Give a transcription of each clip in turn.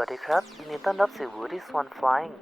วัสดีครับยินดีต้อนรับสู่ Woody Swan Flying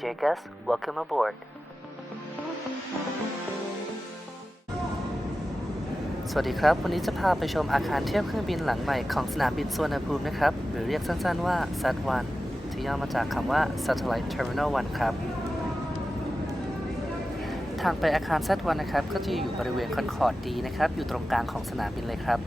Jagus welcome aboard สวัสดีครับ วันนี้จะพาไปชมอาคารเทียบเครื่องบินหลังใหม่ของสนามบินสุวรรณภูมินะครับ หรือเรียกสั้นๆว่า SAT-1 ที่ย่อมาจากคำว่า Satellite Terminal 1 ครับ ทางไปอาคาร SAT-1 นะครับ ก็จะอยู่บริเวณคอนคอร์ดดีนะครับ อยู่ตรงกลางของสนามบินเลยครับ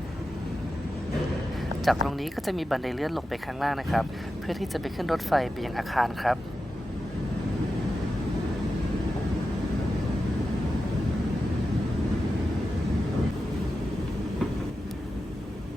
จากตรงนี้ก็จะมีบันไดเลื่อนลงไปข้างล่างนะครับ เพื่อที่จะไปขึ้นรถไฟไปยังอาคารครับ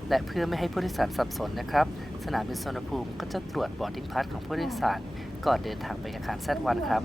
และเพื่อไม่ให้ผู้โดยสารสับสนนะครับ สนามบินสุวรรณภูมิก็จะตรวจบอร์ดิ้งพาสของผู้โดยสารก่อนเดินทางไปอาคาร Z1 ครับ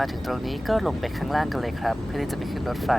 มาถึงตรงนี้ก็ลงไปข้างล่างกันเลยครับ เพื่อที่จะไปขึ้นรถไฟ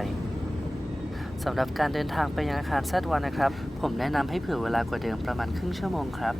สำหรับการเดินทางไปยังอาคาร Z1 นนะครับ ผมแนะนำให้เผื่อเวลากว่าเดิมประมาณครึ่งชั่วโมงครับ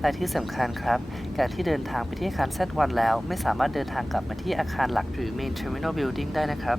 และที่สำคัญครับ การที่เดินทางไปที่อาคาร Z1 แล้ว ไม่สามารถเดินทางกลับมาที่อาคารหลักหรือ Main Terminal Building ได้นะครับ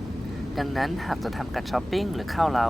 ดังนั้นหากจะทำการช้อปปิ้งหรือเข้าเล้า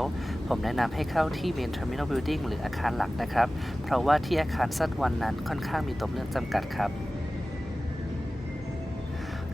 ผมแนะนำให้เข้าที่ Main Terminal Building หรืออาคารหลักนะครับ เพราะว่าที่อาคาร Z1 นั้นค่อนข้างมีตัวเลือกจำกัดครับ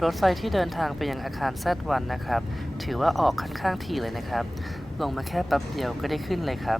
รถไฟที่เดินทางไปยังอาคาร Z1 นะครับ ถือว่าออกค่อนข้างทีเลยนะครับ ลงมาแค่แป๊บเดียวก็ได้ขึ้นเลยครับ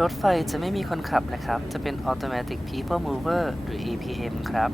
รถไฟจะไม่มีคนขับนะครับ จะเป็น Automatic People Mover หรือ APM ครับ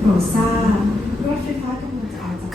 โปรดทราบรถไฟฟ้ากำลัง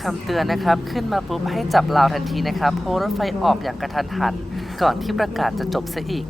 จะออกจากคำเตือนนะครับ ขึ้นมาปุ๊บให้จับราวทันทีนะครับเพราะรถไฟออกอย่างกระทันหัน ก่อนที่ประกาศจะจบซะอีก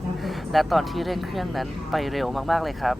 และตอนที่เร่งเครื่องนั้นไปเร็วมากๆเลยครับ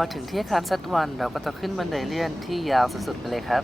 มาถึงที่อาคารซัดวัน เราก็จะขึ้นบันไดเลื่อนที่ยาวสุดๆไปเลยครับ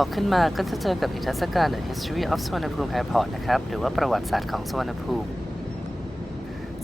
อขึ้นมาก็จะเจอกับนิทรรศการ The History of สุวรรณภูมิ Airport นะครับ หรือว่าประวัติศาสตร์ของสุวรรณภูมิ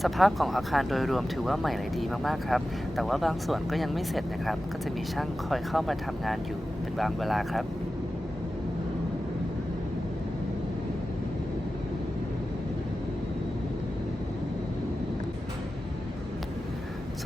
สภาพของอาคารโดยรวมถือว่าใหม่และดีมากๆครับ แต่ว่าบางส่วนก็ยังไม่เสร็จนะครับ ก็จะมีช่างคอยเข้ามาทำงานอยู่เป็นบางเวลาครับ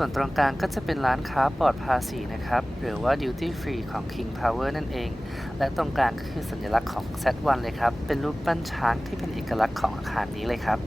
ส่วนตรงกลางก็จะเป็นร้านค้าปลอดภาษีนะครับ หรือว่า duty free ของ King Power นั่นเอง และตรงกลางก็คือสัญลักษณ์ของ Z1 เลยครับ เป็นรูปปั้นช้างที่เป็นเอกลักษณ์ของอาคารนี้เลยครับ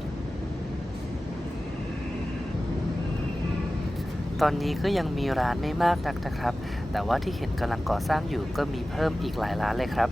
ตอนนี้ก็ยังมีร้านไม่มากนักนะครับ แต่ว่าที่เห็นกำลังก่อสร้างอยู่ก็มีเพิ่มอีกหลายร้านเลยครับ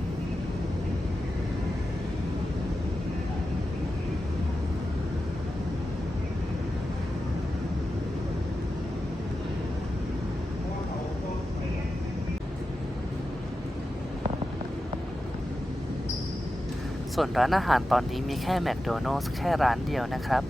ส่วนร้านอาหารตอนนี้มีแค่แมคโดนัลส์แค่ร้านเดียวนะครับ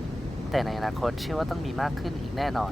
แต่ในอนาคตเชื่อว่าต้องมีมากขึ้นอีกแน่นอน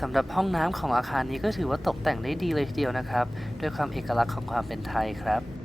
สำหรับห้องน้ำของอาคารนี้ก็ถือว่าตกแต่งได้ดีเลยทีเดียวนะครับ ด้วยความเอกลักษณ์ของความเป็นไทยครับ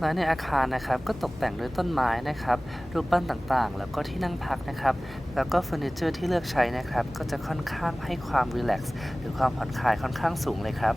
และในอาคารนะครับก็ตกแต่งด้วยต้นไม้นะครับรูปปั้นต่างๆ แล้วก็ที่นั่งพักนะครับ แล้วก็เฟอร์นิเจอร์ที่เลือกใช้นะครับ ก็จะค่อนข้างให้ความรีแลกซ์หรือความผ่อนคลายค่อนข้างสูงเลยครับ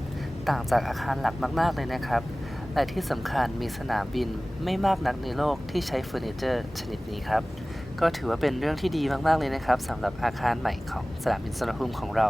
ต่างจากอาคารหลักมากๆเลยนะครับและที่สำคัญมีสนามบินไม่มากนักในโลกที่ใช้เฟอร์นิเจอร์ชนิดนี้ครับ ก็ถือว่าเป็นเรื่องที่ดีมากๆเลยนะครับสำหรับอาคารใหม่ของสนามบินสุวรรณภูมิของเรา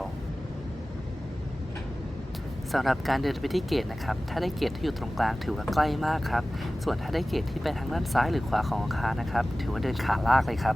สำหรับการเดินไปที่เกตนะครับ ถ้าได้เกตที่อยู่ตรงกลางถือว่าใกล้มากครับ ส่วนถ้าได้เกตที่ไปทางด้านซ้ายหรือขวาของอาคารนะครับ ถือว่าเดินขาลากเลยครับ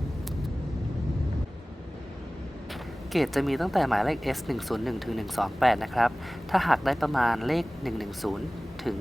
เกตจะมีตั้งแต่หมายเลข S 1 0 1ถึง128 นะครับ ถ้าหากได้ประมาณเลข 110 ถึง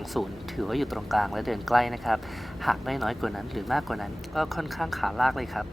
120 ถือว่าอยู่ตรงกลางและเดินใกล้นะครับ หากได้น้อยกว่านั้นหรือมากกว่านั้น ก็ค่อนข้างขาลากเลยครับ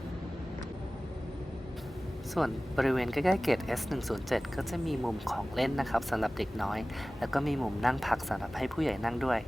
ส่วนบริเวณใกล้ๆเกต S107 ก็จะมีมุมของเล่นนะครับสำหรับเด็กน้อย แล้วก็มีมุมนั่งพักสำหรับให้ผู้ใหญ่นั่งด้วย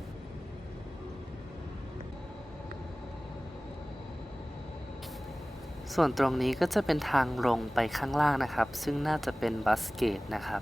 ส่วนตรงนี้ก็จะเป็นทางลงไปข้างล่างนะครับ ซึ่งน่าจะเป็นบัสเกตนะครับ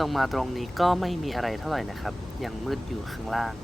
ลงมาตรงนี้ก็ไม่มีอะไรเท่าไหร่นะครับ ยังมืดอยู่ข้างล่าง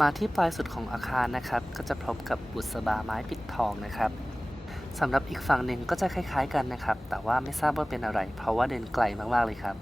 มาที่ปลายสุดของอาคารนะครับ ก็จะพบกับบุษบาไม้ปิดทองนะครับสำหรับอีกฝั่งหนึ่งก็จะคล้ายๆกันนะครับ แต่ว่าไม่ทราบว่าเป็นอะไร เพราะว่าเดินไกลมากๆเลยครับ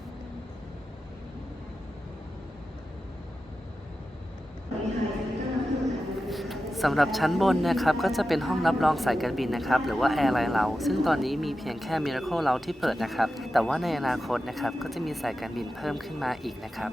สำหรับชั้นบนนะครับก็จะเป็นห้องรับรองสายการบินนะครับ หรือว่าแอร์ไลน์เราซึ่งตอนนี้มีเพียงแค่ Miracle เราที่เปิดนะครับ แต่ว่าในอนาคตนะครับก็จะมีสายการบินเพิ่มขึ้นมาอีกนะครับ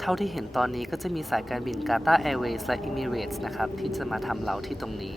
เท่าที่เห็นตอนนี้ก็จะมีสายการบิน Qatar Airways และอิมิเรตส์นะครับ ที่จะมาทำเราที่ตรงนี้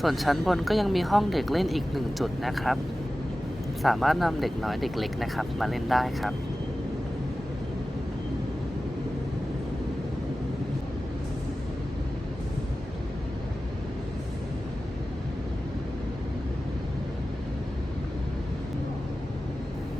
ส่วนชั้นบนก็ยังมีห้องเด็กเล่นอีกหนึ่งจุดนะครับ สามารถนำเด็กน้อยเด็กเล็กนะครับ มาเล่นได้ครับ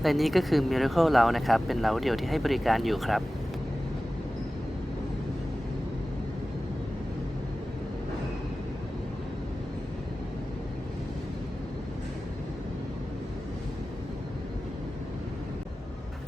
และนี่ก็คือ Miracle เรานะครับ เป็นเราเดียวที่ให้บริการอยู่ครับ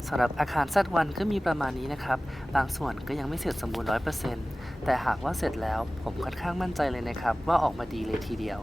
สำหรับอาคาร Z1 ก็มีประมาณนี้นะครับ บางส่วนก็ยังไม่เสร็จสมบูรณ์ 100%แต่หากว่าเสร็จแล้วผมค่อนข้างมั่นใจเลยนะครับ ว่าออกมาดีเลยทีเดียว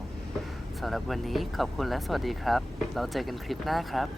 สำหรับวันนี้ขอบคุณและสวัสดีครับ เราเจอกันคลิปหน้าครับ